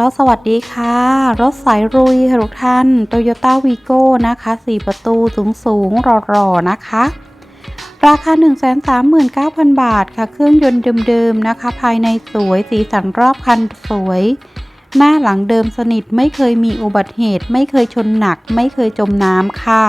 รถสวัสดีค่ะ รถสายรุยทุกท่าน Toyota Vigo นะคะ 4 ประตูสูงสูงๆหล่อๆนะคะ ราคา 139,000 บาทค่ะ เครื่องยนต์เดิมๆนะคะ ภายในสวยสีสันรอบคันสวย หน้าหลังเดิมสนิทไม่เคยมีอุบัติเหตุ ไม่เคยชนหนัก ไม่เคยจมน้ำค่ะ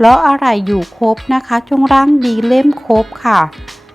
แล้วอะไรอยู่ครบนะคะ ช่วงล่างดีเล่มครบค่ะ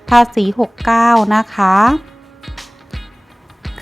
ภาษี 69 นะคะ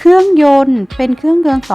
เครื่องยนต์เป็นเครื่องยนต์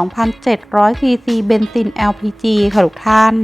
2,700 ซีซีเบนซิน LPG ค่ะทุกท่าน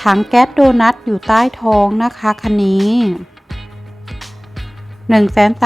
ถังแก๊สโดนัทอยู่ใต้ท้องนะคะคันนี้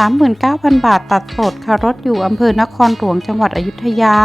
139,000 บาทตัดสดค่ะรถอยู่อำเภอนครหลวงจังหวัดอยุธยา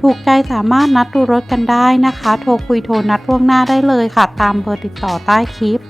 ถูกใจสามารถนัดดูรถกันได้นะคะ โทรคุยโทรนัดล่วงหน้าได้เลยค่ะ ตามเบอร์ติดต่อใต้คลิป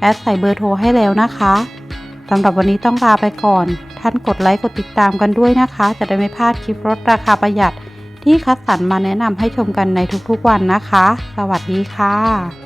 แอดใส่เบอร์โทรให้แล้วนะคะ สำหรับวันนี้ต้องลาไปก่อน ท่านกดไลค์กดติดตามกันด้วยนะคะ จะได้ไม่พลาดคลิปรถราคาประหยัด ที่คัดสรรมาแนะนำให้ชมกันในทุกๆวันนะคะ สวัสดีค่ะ